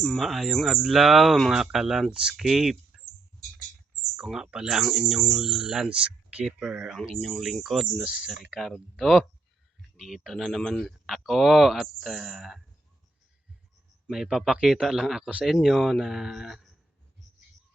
Maayong adlaw mga ka-landscape. Ko nga pala ang inyong landscaper, ang inyong lingkod na si Ricardo. Dito na naman ako at ah, may papakita lang ako sa inyo na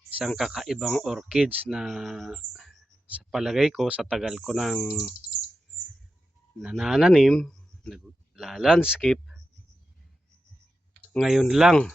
isang kakaibang orchids na sa palagay ko sa tagal ko ng nanananim, nagla-landscape, ngayon lang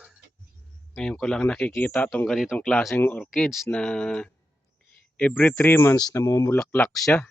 ngayon ko lang nakikita tong ganitong klaseng orchids na every 3 months namumulaklak siya.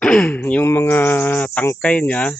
yung mga tangkay niya,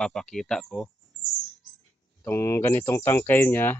papakita ko. Itong ganitong tangkay niya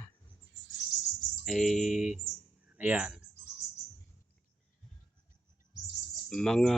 ay ayan. Mga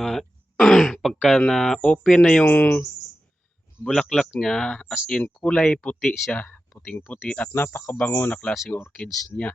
pagka na open na yung bulaklak niya as in kulay puti siya puting-puti at napakabango na klaseng orchids niya.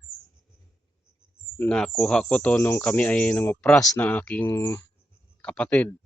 Nakuha ko to nung kami ay nangupras ng aking kapatid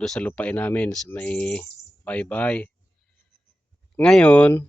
doon sa lupain namin sa may bye-bye. Ngayon,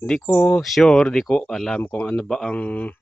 hindi ko sure, hindi ko alam kung ano ba ang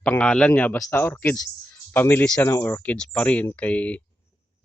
pangalan niya. Basta orchids. Family siya ng orchids pa rin kay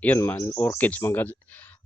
yun man, orchids, mga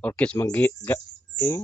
orchids, mga, eh,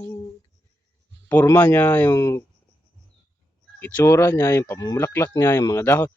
forma niya, yung itsura niya, yung pamumulaklak niya, yung mga dahon.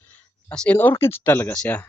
As in orchids talaga siya.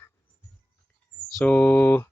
So,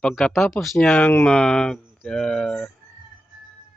pagkatapos niyang mag uh,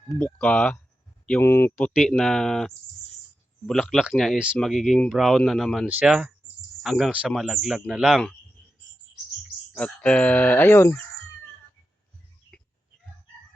buka, yung puti na bulaklak niya is magiging brown na naman siya hanggang sa malaglag na lang. At uh, ayun,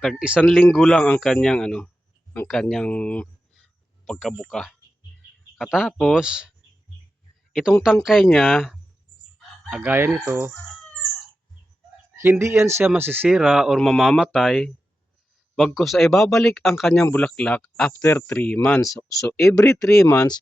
tag isang linggo lang ang kanyang ano, ang kanyang pagkabuka. Katapos, itong tangkay niya, agaya nito, hindi yan siya masisira or mamamatay bagkus ay babalik ang kanyang bulaklak after 3 months. So every 3 months,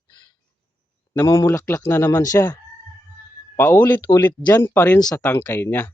namumulaklak na naman siya. Paulit-ulit dyan pa rin sa tangkay niya.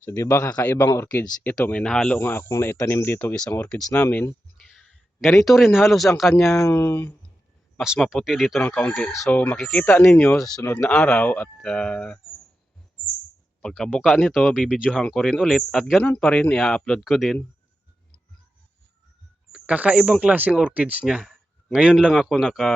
So di ba kakaibang orchids? Ito may nahalo nga akong naitanim dito isang orchids namin Ganito rin halos ang kanyang mas maputi dito ng kaunti. So makikita ninyo sa sunod na araw at uh, pagkabuka nito, bibidyohan ko rin ulit at ganun pa rin i-upload ko din. Kakaibang klaseng orchids niya. Ngayon lang ako naka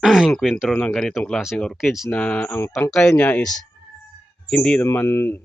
enkwentro ng ganitong klaseng orchids na ang tangkay niya is hindi naman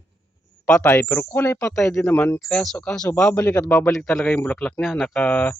patay pero kulay patay din naman. Kaso kaso babalik at babalik talaga yung bulaklak niya. Naka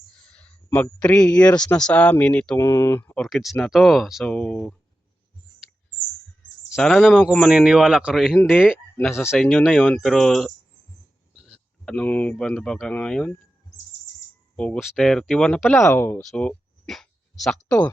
mag 3 years na sa amin itong orchids na to. So sana naman kung maniniwala ka rin hindi. Nasa sa inyo na yon pero anong buwan ba ka ngayon? August 31 na pala oh. so sakto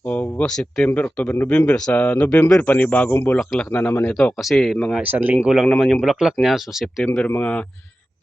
August, September, October, November. Sa November, panibagong bulaklak na naman ito. Kasi mga isang linggo lang naman yung bulaklak niya. So September, mga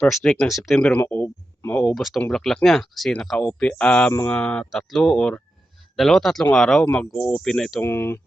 first week ng September, mauubos tong bulaklak niya. Kasi naka-open, uh, mga tatlo or dalawa tatlong araw, mag-open na itong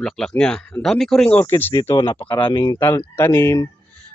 bulaklak niya. Ang dami ko ring orchids dito. Napakaraming tanim.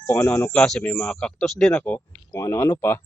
Kung ano-anong klase. May mga cactus din ako. Kung ano-ano pa.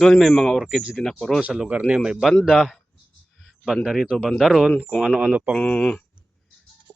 Doon may mga orchids din ako roon sa lugar niya. May banda banda rito, banda ron, kung ano-ano pang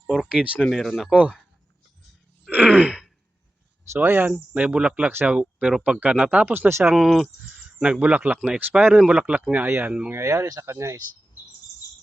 orchids na meron ako. so ayan, may bulaklak siya, pero pagka natapos na siyang nagbulaklak na expire ng bulaklak niya, ayan, mangyayari sa kanya is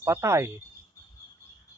patay.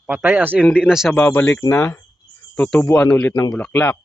Patay as hindi na siya babalik na tutubuan ulit ng bulaklak.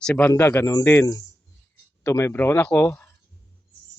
Si banda, ganun din. Ito may brown ako,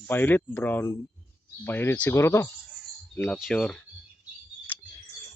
violet, brown, violet siguro to not sure.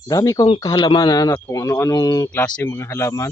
Dami kong kahalamanan at kung ano-anong klase mga halaman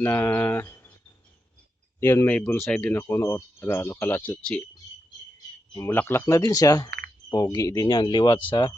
na yun may bonsai din ako no ano kalatsutsi. Mulaklak na din siya. Pogi din yan. Liwat sa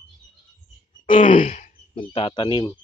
nagtatanim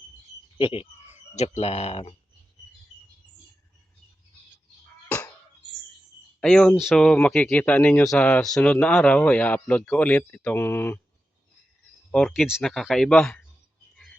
joke lang. Ayun so makikita ninyo sa sunod na araw i-upload ko ulit itong orchids na kakaiba.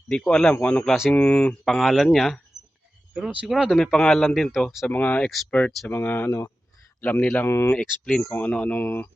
Di ko alam kung anong klaseng pangalan niya. Pero sigurado may pangalan din to sa mga expert, sa mga ano. alam nilang explain kung ano-anong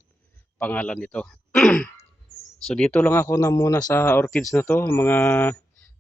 pangalan nito. so dito lang ako na muna sa orchids na to, mga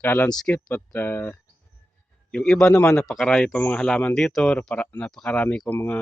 ka-landscape at ah, yung iba naman napakarami pa mga halaman dito, napakarami kong mga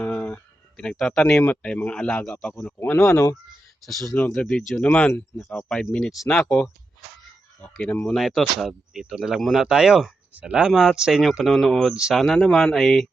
pinagtatanim at may mga alaga pa ako na kung ano-ano. Sa susunod na video naman, naka 5 minutes na ako. Okay na muna ito. Sa, ito na lang muna tayo. Salamat sa inyong panonood. Sana naman ay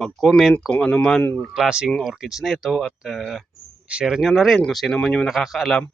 mag-comment kung ano man klaseng orchids na ito at ah, share nyo na rin kung sino man yung nakakaalam.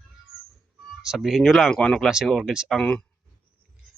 Sabihin nyo lang kung anong klaseng orchids ang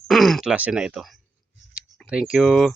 klase na ito. Thank you.